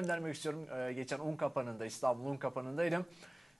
göndermek istiyorum. Ee, geçen un kapanında İstanbul un kapanındaydım.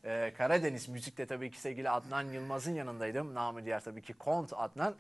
Ee, Karadeniz müzikte tabii ki sevgili Adnan Yılmaz'ın yanındaydım. Namı diğer tabii ki Kont Adnan.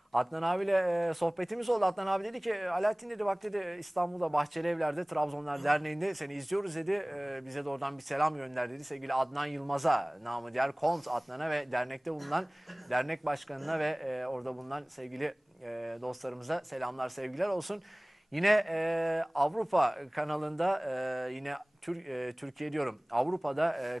Adnan abiyle e, sohbetimiz oldu. Adnan abi dedi ki Alaaddin dedi bak dedi İstanbul'da Bahçeli Evler'de Trabzonlar Derneği'nde seni izliyoruz dedi. Ee, bize de oradan bir selam gönder dedi. Sevgili Adnan Yılmaz'a namı diğer Kont Adnan'a ve dernekte bulunan dernek başkanına ve e, orada bulunan sevgili e, dostlarımıza selamlar sevgiler olsun. Yine e, Avrupa kanalında e, yine Tür, e, Türkiye diyorum Avrupa'da e,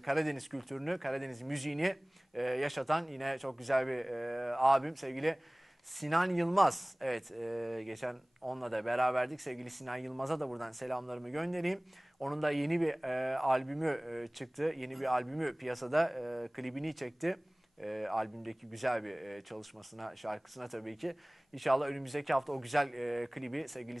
Karadeniz kültürünü, Karadeniz müziğini e, yaşatan yine çok güzel bir e, abim sevgili Sinan Yılmaz. Evet e, geçen onunla da beraberdik. Sevgili Sinan Yılmaz'a da buradan selamlarımı göndereyim. Onun da yeni bir e, albümü e, çıktı. Yeni bir albümü piyasada e, klibini çekti e, albümdeki güzel bir e, çalışmasına, şarkısına tabii ki. İnşallah önümüzdeki hafta o güzel e, klibi sevgili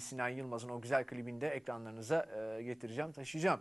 Sinan Yılmaz'ın o güzel klibini de ekranlarınıza e, getireceğim, taşıyacağım.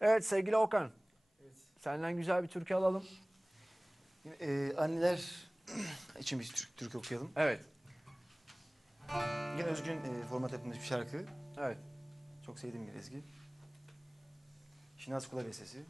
Evet sevgili Okan, senden güzel bir türkü alalım. Yine, e, anneler için bir Türk, Türk okuyalım. Evet, Yine Özgün e, format yapılmış bir şarkı. evet. Çok sevdiğim bir ezgi. Şinaz Kula Bestesi.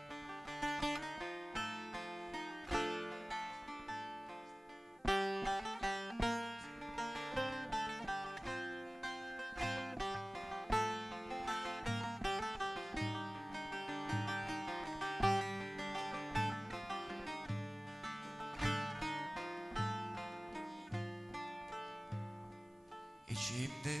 İçimde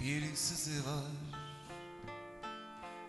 bir sızı var.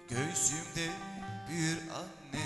Göğsümde bir anne.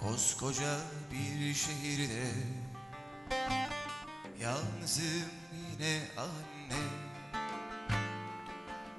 Koskoca bir şehirde. Yalnızım yine anne.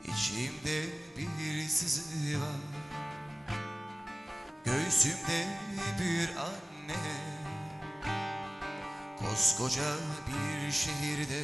İçimde bir sızı var. Göğsümde bir anne. Koskoca bir şehirde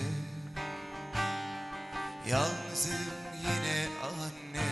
Yalnızım yine anne.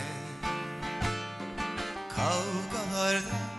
Kavgalardan,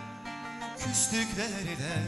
küslüklerden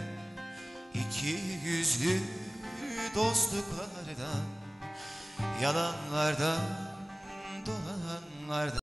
iki yüzlü dostluklardan Yalanlardan, dolanlardan